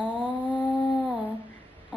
อออ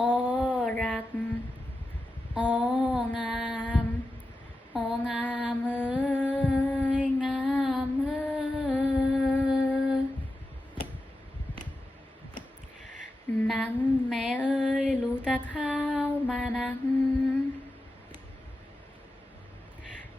อรักองามองามเอ้ยงามเอ้ยนังแม่เอ้ยลูกจะเข้าวมานัง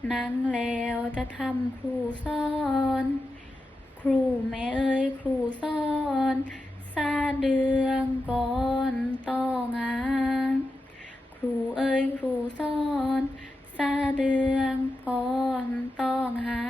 นั่งแล้วจะทำครูสอน ครูแม่เอ้ยครูสอนซาเดืองก่อนต้องานครูเอ้ยครูสอนซาเดืองก่อนต้องหา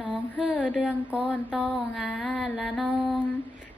น้องเฮอเดืองก่อนต้องอาละน้อง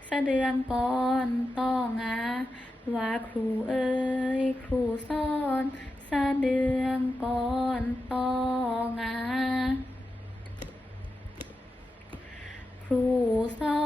สะเดืองก่อนต้องอาว่าครูเอ้ยครูสอน สะเดืองก่อนต้องาครูสอ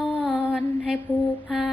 นให้ผูกผ้า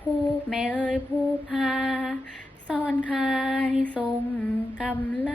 ผูกแม่เอ้ยผูกผ้าสอนคายทรงกำไล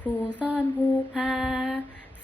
ครูสอนผูกผ้า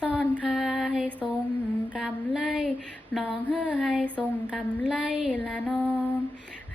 สอนคาให้ทรงกำไลน้องเฮ้อให้ทรงกำไลละน้อง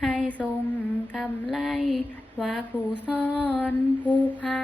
ให้ทรงกำไลว่าครูสอนผูกผ้า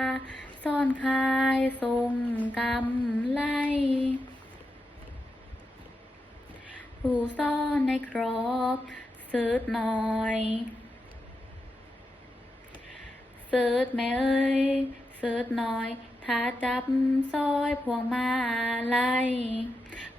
สอนคายทรงกำไลครูสอนในครอบเสิร์ชหน่อยเสิร์ชแม่เอ้ยเสิร์ชหน่อย ถ้าจับซอยพวงมาลัย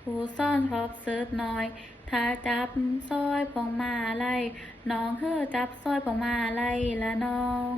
ครูซ่อนครอบเสิร์ชหน่อย ถ้าจับซอยพวงมาไลัยน้องเฮ้อจับซอยพวงมาไลัยละน้อง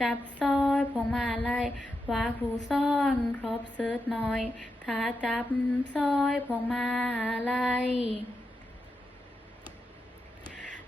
จับซอยพวงมาไลัยว่าครูซ่อนครอบเสิร์ชหน่อย ถ้าจับซอยพวงมาไลัย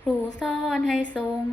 ครูสอนให้ทรง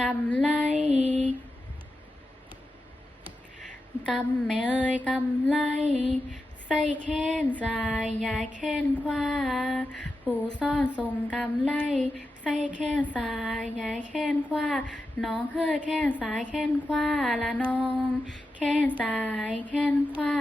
กำไลกำแม่เอ้ยกำไล ใส่แค้นสายยายแค้นขวาครูสอนทรงกำไลใส่แค้นสายยายแค้นขวาน้องเฮ้อแค้นสายแค้นขวาละน้อง แค้นสายแค้นขวา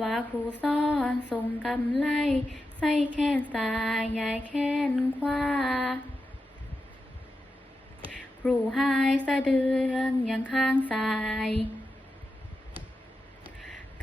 ว่าครูสอนทรงกำไลใส่แค้นสายยายแค้นขวาครูหายสะเดืองยังข้างซ้าย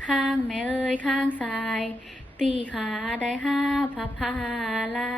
ข้างแม่เอ้ยข้างซ้าย ตีขาได้ห้าพับพาลา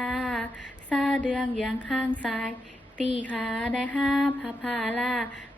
สะเดืองยังข้างซ้าย ตีขาได้ห้าพับพาลา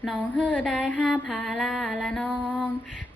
น้องเฮอได้ห้าพาลาละน้อง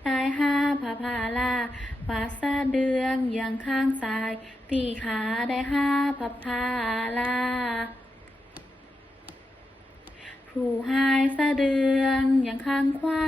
ได้ห้าพับพาลาวาสะเดืองยังข้างซ้าย ตีขาได้ห้าพับพาลาครูหายสะเดืองอย่างข้างขวา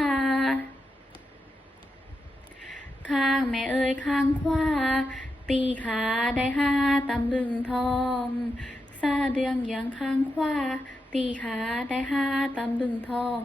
ข้างแม่เอ้ยข้างขวาตีขาได้ห้าตำลึงทองสะเดืองอย่างข้างขวาตีขาได้ห้าตำลึงทอง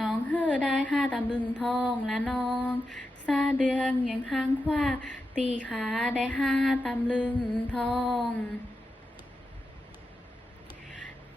น้องเฮอได้ห้าตำลึงทองและน้องสะเดืองอย่างข้างขวาตีขาได้ห้าตำลึงทอง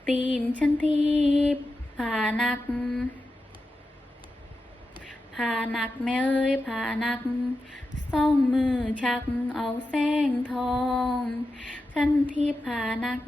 ตีนฉันทีผ่านัก ผานักแม่เอ้ยผานักส่องมือชักเอาแสงทองฉันที่ผานัก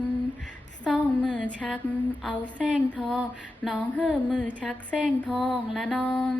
ส่องมือชักเอาแสงทองน้องเฮ้อมือชักแสงทองละน้อง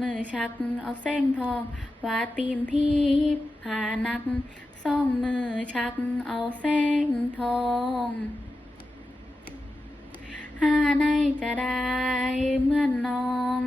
มือชักเอาแสงทองว่าตีนที่ผานักส่องมือชักเอาแสงทองหาในจะได้เมื่อนน้อง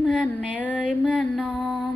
เมื่อนแม่เอ้ยเมื่อนน้อง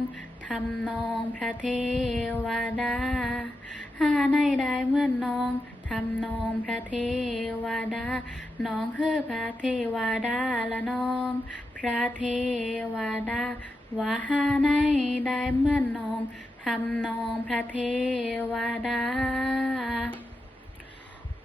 ทำนองพระเทวดาหาในได้เมื่อนน้องทำนองพระเทวดา น้องเฮ้อพระเทวดาละน้อง พระเทวดาว่าหาในได้เมื่อนน้องทำนองพระเทวดา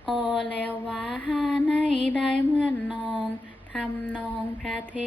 โอแล้วว่าหาในได้เมื่อนนองทำนองพระเท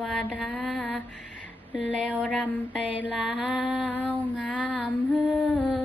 วดา แล้วรำไปลาวงามเฮ้อ